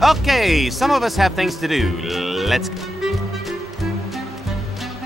Okay, some of us have things to do. Let's.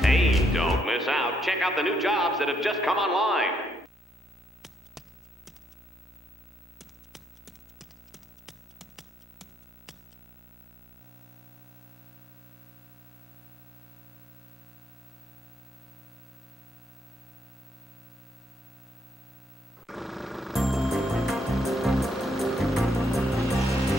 Hey, don't miss out. Check out the new jobs that have just come online.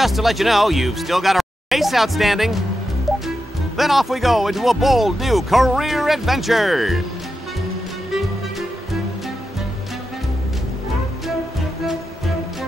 Just to let you know, you've still got a race outstanding. Then off we go into a bold new career adventure.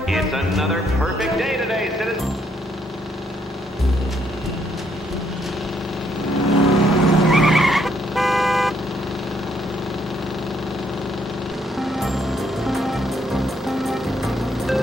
It's another perfect day today, citizens.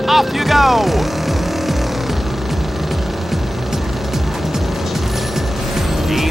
Off you go!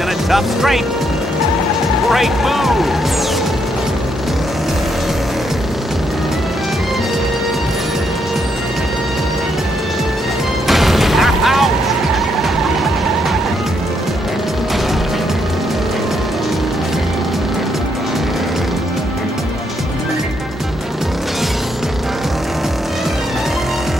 In a tough scrape. Great move!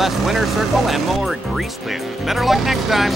Less winner circle and more grease pit. Better luck next time.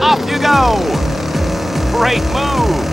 Off you go! Great move!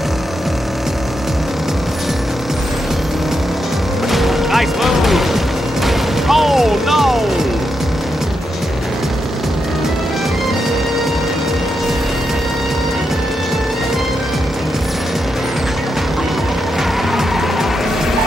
Nice move. Oh, no.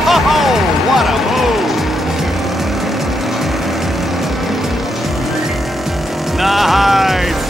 Oh, Nice.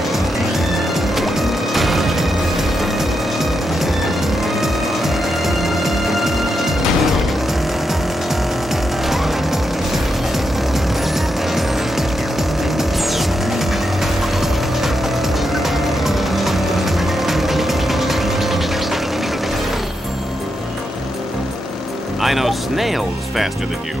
Faster than you.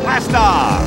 Blast off!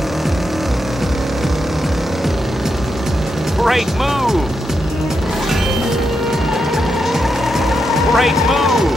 Great move! Great move!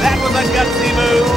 That was a gutsy move!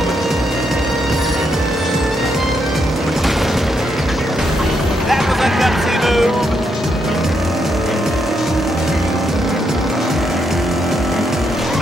That was a gutsy move!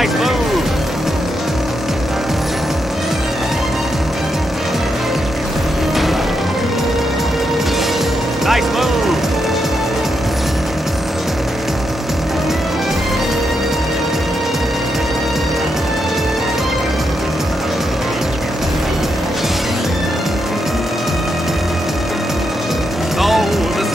Nice move! Nice move!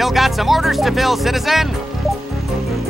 Still got some orders to fill, citizen.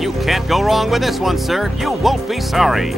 You can't go wrong with this one, sir. You won't be sorry.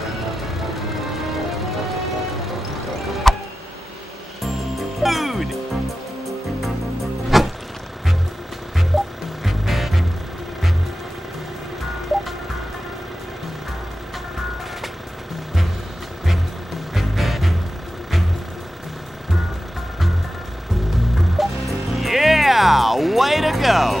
Leo.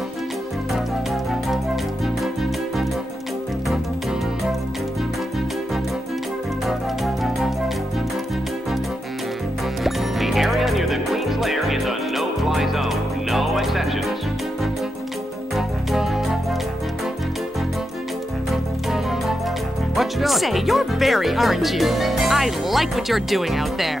scary, aren't you? I like what you're doing out there.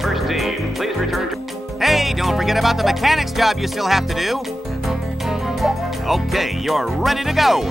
First team, please return to... Hey, don't forget about the mechanics job you still have to do. Okay, you're ready to go.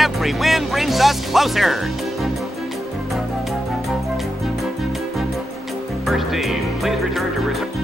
Every win brings us closer. First team, please return to reserve.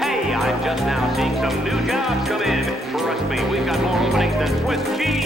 Hey, I'm just now seeing some new jobs come in. Trust me, we've got more openings than Swiss cheese.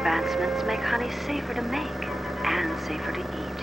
advancements make honey safer to make and safer to eat.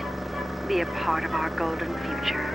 Be a part of our golden future.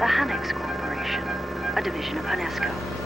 The Honex Corporation, a division of Honesco.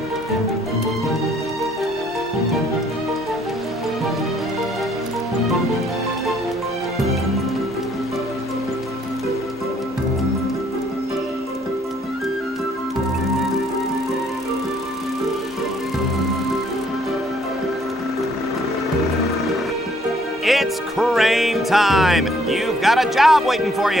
Time. You've got a job waiting for you.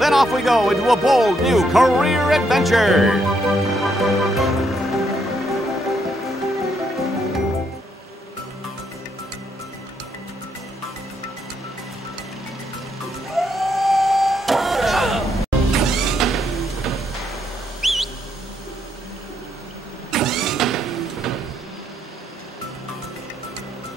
Then off we go into a bold new career adventure.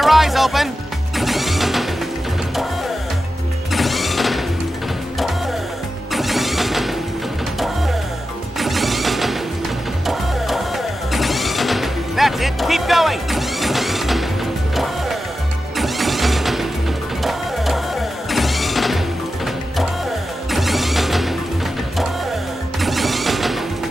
Your eyes open.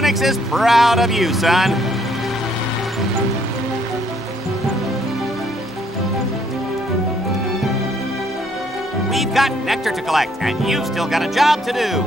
Great! Is proud of you, son. We've got nectar to collect, and you've still got a job to do.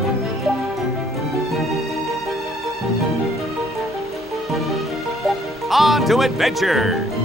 On to adventure!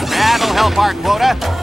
That'll help our quota.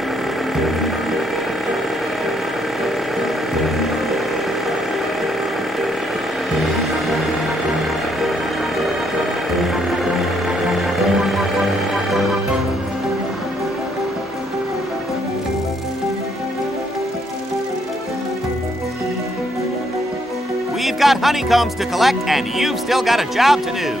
Got honeycombs to collect, and you've still got a job to do.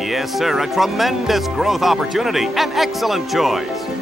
Yes, sir, a tremendous growth opportunity. An excellent choice.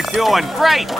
You're doing great!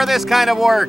For this kind of work!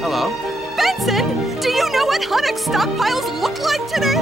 Hello. Benson, do you know what Honex stockpiles look like today?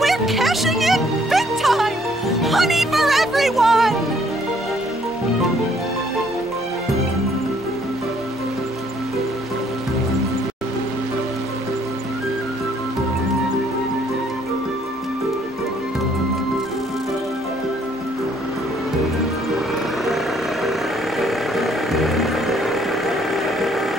We're cashing in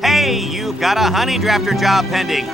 Hey, you've got a honey drafter job pending.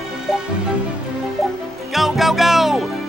Go, go, go!